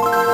you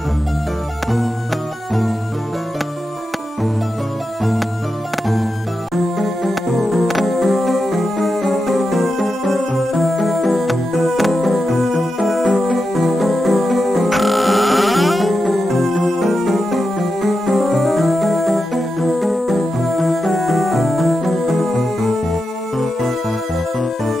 Uhul!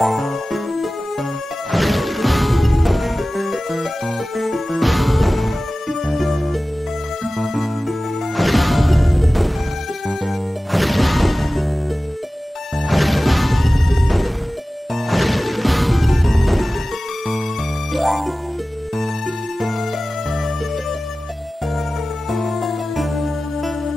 Bye.